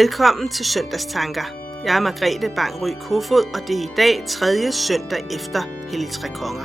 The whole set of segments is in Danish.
Velkommen til Søndagstanker. Jeg er Margrethe Bangry Kofod, og det er i dag tredje søndag efter Hellig Tre Konger.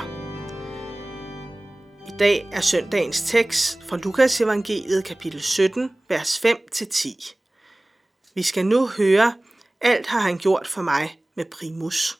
I dag er søndagens tekst fra Lukas evangeliet kapitel 17, vers 5-10. Vi skal nu høre, alt har han gjort for mig med primus.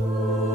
Jeg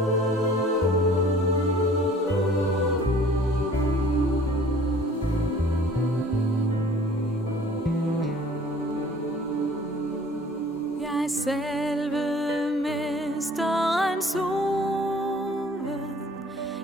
selve mesterens hoved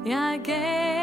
Jeg gav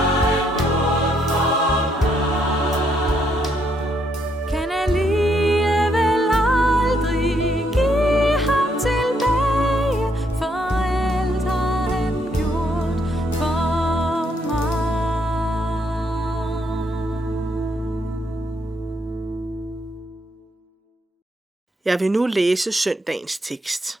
Jeg vil nu læse søndagens tekst.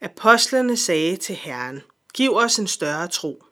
Apostlerne sagde til Herren, giv os en større tro.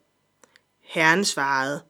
Herren svarede,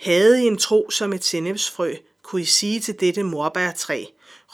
havde I en tro som et sennepsfrø, kunne I sige til dette morbærtræ,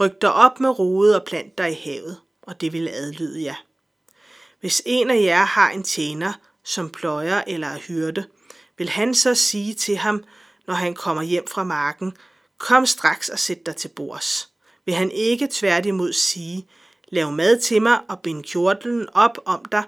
ryk dig op med rode og plant dig i havet, og det vil adlyde jer. Hvis en af jer har en tjener, som pløjer eller er hyrde, vil han så sige til ham, når han kommer hjem fra marken, kom straks og sæt dig til bords. Vil han ikke tværtimod sige, lav mad til mig og bind kjortlen op om dig,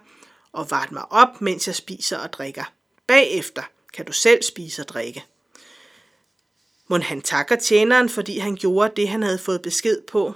og vart mig op, mens jeg spiser og drikker. Bagefter kan du selv spise og drikke. Må han takker tjeneren, fordi han gjorde det, han havde fået besked på?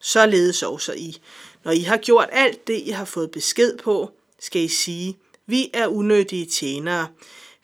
Således også I. Når I har gjort alt det, I har fået besked på, skal I sige, vi er unødige tjenere.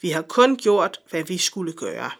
Vi har kun gjort, hvad vi skulle gøre.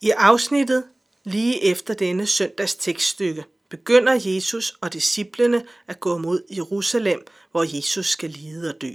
I afsnittet lige efter denne søndags tekststykke begynder Jesus og disciplene at gå mod Jerusalem, hvor Jesus skal lide og dø.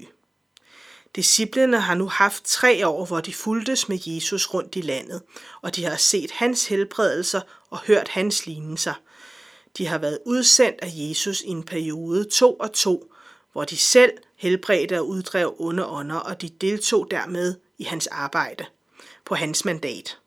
Disciplene har nu haft tre år, hvor de fuldtes med Jesus rundt i landet, og de har set hans helbredelser og hørt hans lignelser. De har været udsendt af Jesus i en periode to og to, hvor de selv helbredte og uddrev onde ånder, og de deltog dermed i hans arbejde på hans mandat.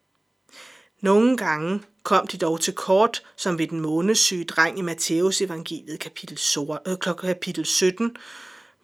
Nogle gange kom de dog til kort, som ved den månesyge dreng i Matteus evangeliet kapitel, 17, øh,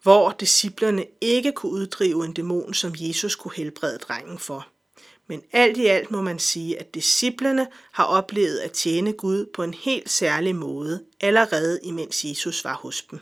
hvor disciplerne ikke kunne uddrive en dæmon, som Jesus kunne helbrede drengen for. Men alt i alt må man sige, at disciplerne har oplevet at tjene Gud på en helt særlig måde, allerede imens Jesus var hos dem.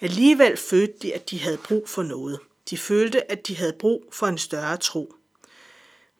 Alligevel følte de, at de havde brug for noget. De følte, at de havde brug for en større tro.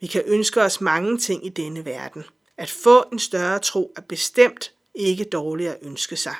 Vi kan ønske os mange ting i denne verden. At få en større tro er bestemt ikke dårligt at ønske sig.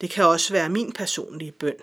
Det kan også være min personlige bøn.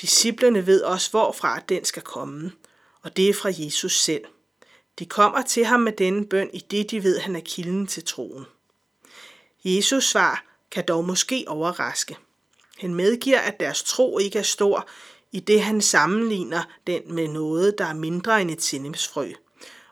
Disciplerne ved også, hvorfra den skal komme, og det er fra Jesus selv. De kommer til ham med denne bøn, i det de ved, han er kilden til troen. Jesus svar kan dog måske overraske. Han medgiver, at deres tro ikke er stor, i det han sammenligner den med noget, der er mindre end et sennepsfrø.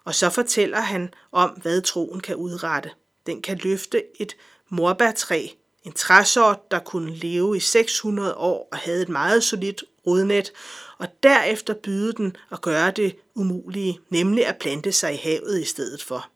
Og så fortæller han om, hvad troen kan udrette. Den kan løfte et morbærtræ, en træsort, der kunne leve i 600 år og havde et meget solidt rodnet, og derefter byde den at gøre det umulige, nemlig at plante sig i havet i stedet for.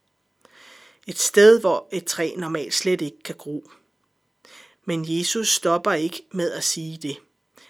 Et sted, hvor et træ normalt slet ikke kan gro. Men Jesus stopper ikke med at sige det.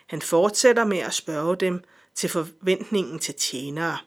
Han fortsætter med at spørge dem til forventningen til tjenere.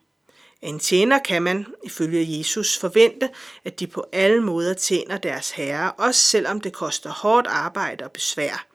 Af en tjener kan man, ifølge Jesus, forvente, at de på alle måder tjener deres herre, også selvom det koster hårdt arbejde og besvær.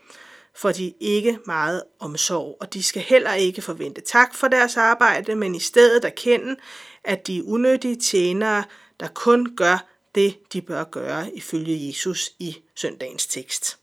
For de ikke meget omsorg, og de skal heller ikke forvente tak for deres arbejde, men i stedet erkende, at de er unødige tjenere, der kun gør det, de bør gøre, ifølge Jesus i søndagens tekst.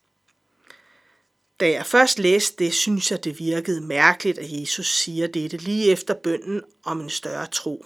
Da jeg først læste det, synes jeg, det virkede mærkeligt, at Jesus siger dette lige efter bønden om en større tro.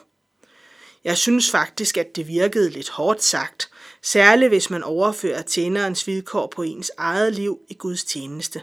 Jeg synes faktisk, at det virkede lidt hårdt sagt, særligt hvis man overfører tjenerens vilkår på ens eget liv i Guds tjeneste.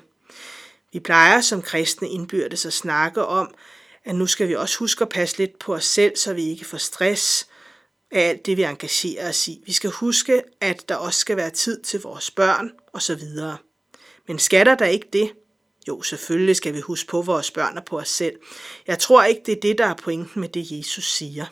Vi plejer som kristne indbyrdes at snakke om, at nu skal vi også huske at passe lidt på os selv, så vi ikke får stress af alt det, vi engagerer os i. Vi skal huske, at der også skal være tid til vores børn osv. Men skal der da ikke det? Jo, selvfølgelig skal vi huske på vores børn og på os selv. Jeg tror ikke, det er det, der er pointen med det, Jesus siger.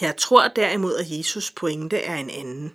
Jeg tror derimod, at Jesus pointe er en anden.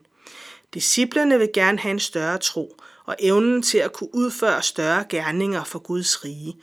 Disciplerne vil gerne have en større tro og evnen til at kunne udføre større gerninger for Guds rige.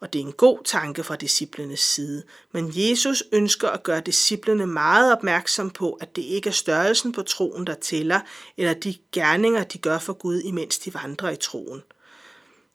Og det er en god tanke fra disciplenes side. Men Jesus ønsker at gøre disciplene meget opmærksom på, at det ikke er størrelsen på troen, der tæller, eller de gerninger, de gør for Gud, imens de vandrer i troen.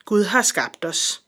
Gud har skabt os.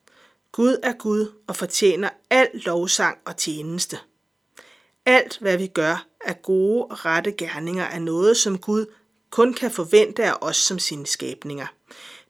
Gud er Gud og fortjener al lovsang og tjeneste. Alt, hvad vi gør af gode og rette gerninger, er noget, som Gud kun kan forvente af os som sine skabninger.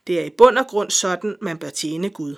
Det er i bund og grund sådan, man bør tjene Gud.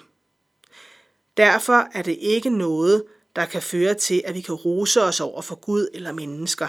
Derfor er det ikke noget, der kan føre til, at vi kan rose os over for Gud eller mennesker.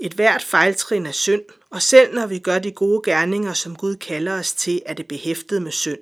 Et hvert fejltrin er synd, og selv når vi gør de gode gerninger, som Gud kalder os til, er det behæftet med synd.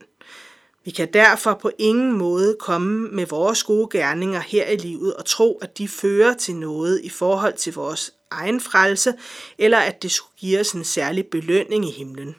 Vi kan derfor på ingen måde komme med vores gode gerninger her i livet og tro, at de fører til noget i forhold til vores egen frelse, eller at det skulle give os en særlig belønning i himlen.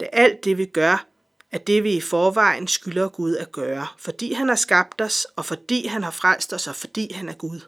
Da alt det, vi gør, er det, vi i forvejen skylder Gud at gøre, fordi han har skabt os, og fordi han har frelst os, og fordi han er Gud.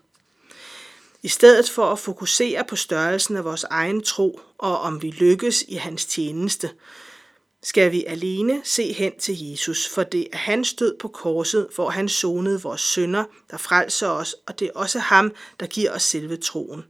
I stedet for at fokusere på størrelsen af vores egen tro, og om vi lykkes i hans tjeneste, skal vi alene se hen til Jesus, for det er hans død på korset, hvor han sonede vores synder, der frelser os, og det er også ham, der giver os selve troen.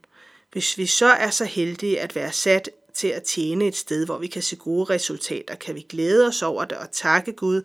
Hvis vi så er så heldige at være sat til at tjene et sted, hvor vi kan se gode resultater, kan vi glæde os over det og takke Gud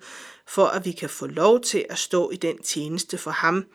for, at vi kan få lov til at stå i den tjeneste for ham,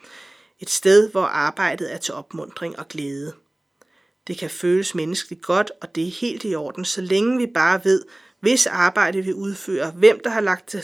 et sted, hvor arbejdet er til opmundring og glæde. Det kan føles menneskeligt godt, og det er helt i orden, så længe vi bare ved, hvis arbejde vi udfører, hvem der har lagt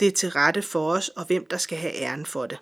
det til rette for os, og hvem der skal have æren for det.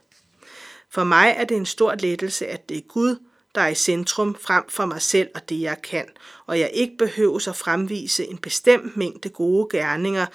For mig er det en stor lettelse, at det er Gud, der er i centrum frem for mig selv og det, jeg kan, og jeg ikke behøver at fremvise en bestemt mængde gode gerninger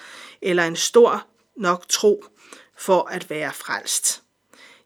eller en stor nok tro for at være frelst.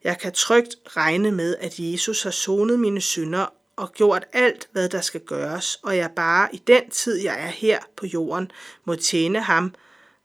Jeg kan trygt regne med, at Jesus har sonet mine synder og gjort alt, hvad der skal gøres, og jeg bare i den tid, jeg er her på jorden, må tjene ham,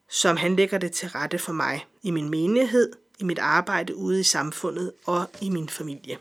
som han lægger det til rette for mig, i min menighed, i mit arbejde ude i samfundet og i min familie.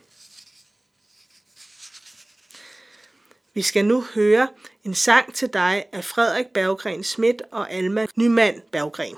Vi skal nu høre en sang til dig af Frederik Berggren Schmidt og Alma Nyman Berggren.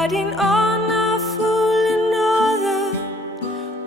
For din underfulde nåde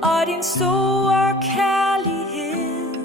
og din store kærlighed,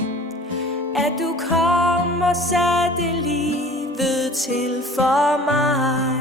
at du kom og satte livet til for mig.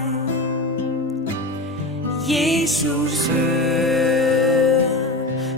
Jesus, hør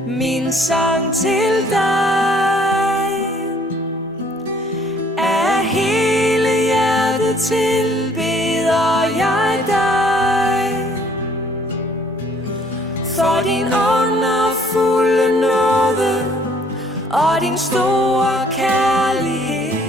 min sang til dig. Af hele hjertet til For din underfulde nåde og din store kærlighed,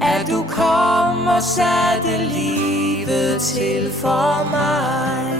at du kom og satte livet til for mig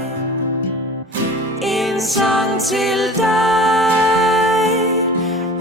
en sang til dig.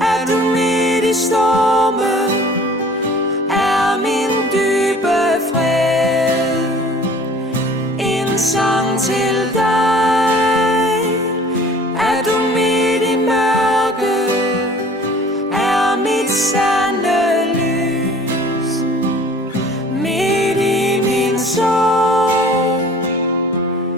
at du midt i stormen,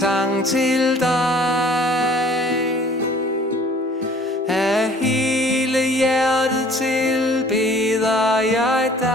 sang til dig. Af hele hjertet tilbeder jeg dig.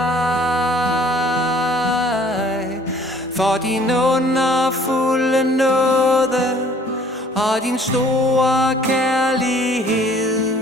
For din underfulde nåde og din store kærlighed,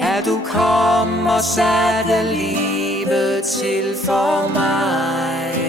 at du kom og satte livet til for mig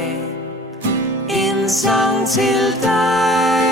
sang til dig.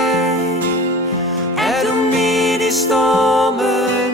Er du midt i stormen,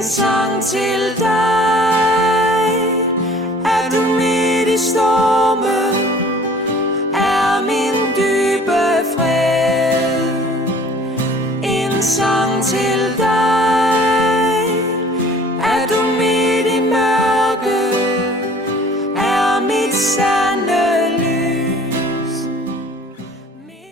en sang til dig.